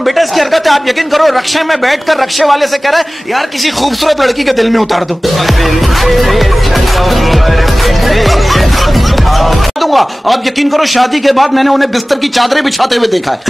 बेटा, इसकी हरकत है, आप यकीन करो, रक्षे में बैठकर रक्षे वाले से कह रहा है, यार, किसी खूबसूरत लड़की के दिल में उतार दो। दूँगा। आप यकीन करो, शादी के बाद मैंने उन्हें बिस्तर की चादरें बिछाते हुए देखा है।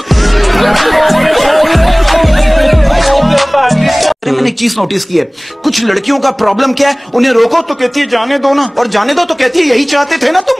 मैंने एक चीज़ नोटिस की है। कुछ लड़कियों का प्रॉब्लम क्या है? उन्हें रोको तो कहती है, जाने दो ना। और जाने दो तो कहती है, यही चाहते थे ना तुम?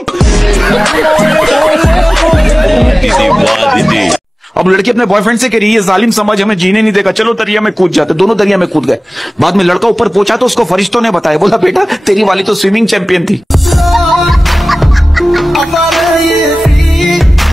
अब लड़की अपने बॉयफ्रेंड से कह रही है जालिम समझ हमें जीने नहीं देगा। चलो दरिया में कूद जाते दोनों दरिया में कूद गए। बाद में लड़का ऊपर पहुँचा तो उसको फरिश्तों ने बताया। बोला बेटा तेरी वाली तो स्विमिंग चैंपियन थी।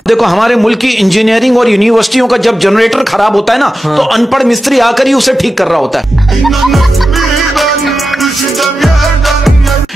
देखो हमारे मुल्क की इंजीनियरिंग और यूनिवर्सिटियों का जब जनरेटर खराब होता है ना हाँ। तो अनपढ़ मिस्त्री आकर ही उसे ठीक कर रहा होता है।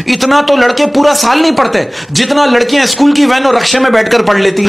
इतना तो लड़के पूरा साल नहीं पढ़ते। जितना लड़कियाँ स्कूल की वैन और रक्षे में बैठकर पढ़ लेती।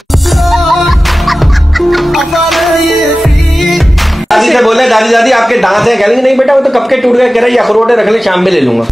दादी से बोले दादी दादी आपके दांत हैं। कहेंगे नहीं बेटा वो तो कब के टूट गए कह रहे ये अखरोट रख ले शाम में ले लूँगा।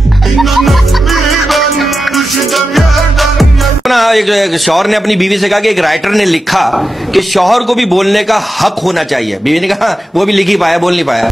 अपना एक, एक शौहर ने अपनी बीवी से कहा कि एक राइटर ने लिखा कि शौहर को भी बोलने का हक होना चाहिए। बीवी ने कहा वो भी लिख ही पाया बोल नहीं पाया।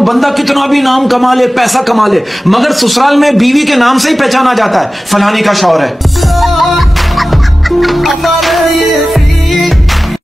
बंदा कितना भी नाम कमा ले पैसा कमा ले मगर ससुराल में बीवी के नाम से ही पहचाना जाता है। फलानी का शौहर है।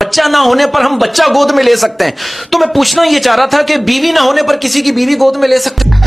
बच्चा ना होने पर हम बच्चा गोद में ले सकते हैं। तो मैं पूछना ये चाह रहा था कि बीवी ना होने पर किसी की बीवी गोद में ले सकते हैं।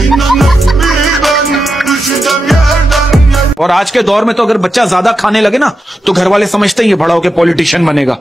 और आज के दौर में तो अगर बच्चा ज़्यादा खाने लगे ना तो घर वाले समझते हैं ये बड़ा होकर पॉलिटिशियन बनेगा।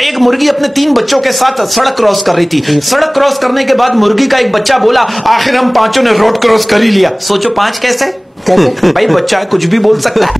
एक मुर्गी अपने तीन बच्चों के साथ सड़क क्रॉस कर रही थी। सड़क क्रॉस करने के बाद मुर्गी का एक बच्चा बोला आखिर हम पाँचों ने रोड क्रॉस कर ही लिया। सोचो पाँच कैसे? कैसे भाई, बच्चा है, कुछ भी बोल सकता है।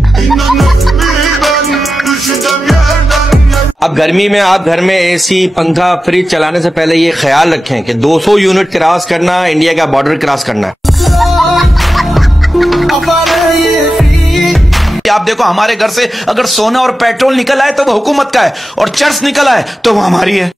अब गर्मी में आप घर में एसी पंखा फ्रिज चलाने से पहले ये ख्याल रखें कि 200 यूनिट क्रॉस करना इंडिया का बॉर्डर क्रॉस करना है। आप देखो, हमारे घर से अगर सोना और पेट्रोल निकल आए तो वो हुकूमत का है, और चर्च निकल आए तो वो हमारी है।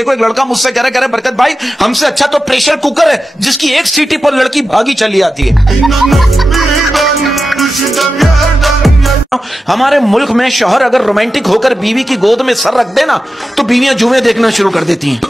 देखो एक लड़का मुझसे कह रहा कह रहा बरकत भाई हमसे अच्छा तो प्रेशर कुकर है जिसकी एक सीटी पर लड़की भागी चली आती है। हमारे मुल्क में शोहर अगर रोमांटिक होकर बीवी की गोद में सर रख देना तो बीवियाँ जुमे देखना शुरू कर देती हैं।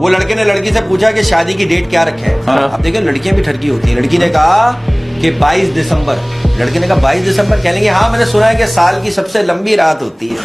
वो लड़के ने लड़की से पूछा कि शादी की डेट क्या रखे हाँ। अब देखिए लड़कियाँ भी ठरकी होती हैं। लड़की ने कहा कि 22 दिसंबर लड़के ने कहा 22 दिसंबर कह लेंगे हाँ मैंने सुना है कि साल की सबसे लंबी रात होती है।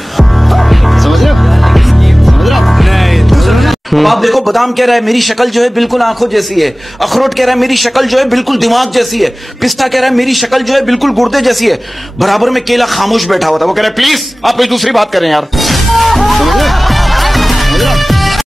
अब आप देखो बादाम कह रहा है मेरी शक्ल जो है बिल्कुल आँखों जैसी है। अखरोट कह रहा है मेरी शक्ल जो है बिल्कुल दिमाग जैसी है। पिस्ता कह रहा है मेरी शक्ल जो है बिल्कुल गुर्दे जैसी है। बराबर में केला खामोश बैठा हुआ था। वो कह रहा है प्लीज़ आप कोई दूसरी बात करें यार।